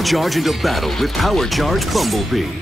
charge into battle with Power Charge Bumblebee.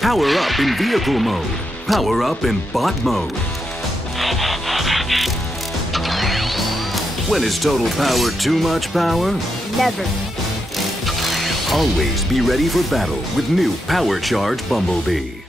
Power up in vehicle mode. Power up in bot mode. When is total power too much power? Never. Always be ready for battle with new Power Charge Bumblebee.